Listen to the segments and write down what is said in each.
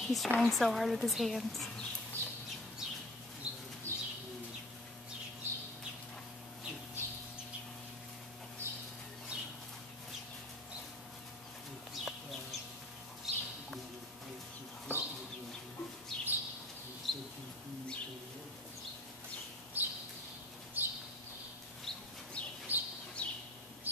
He's trying so hard with his hands.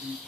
Thank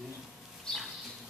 you.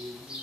Mm-hmm.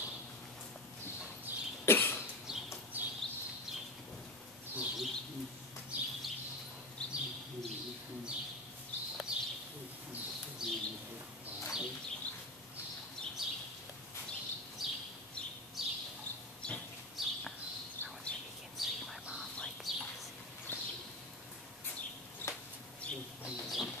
in the